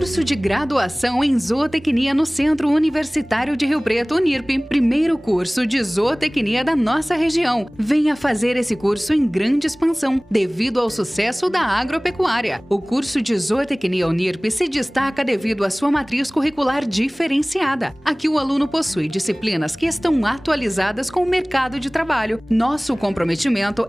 Curso de graduação em zootecnia no Centro Universitário de Rio Preto, Unirp. Primeiro curso de zootecnia da nossa região. Venha fazer esse curso em grande expansão, devido ao sucesso da agropecuária. O curso de zootecnia Unirp se destaca devido à sua matriz curricular diferenciada. Aqui o aluno possui disciplinas que estão atualizadas com o mercado de trabalho. Nosso comprometimento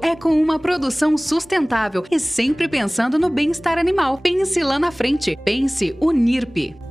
é com uma produção sustentável e sempre pensando no bem-estar animal. Pense lá na frente. Pense Unirp.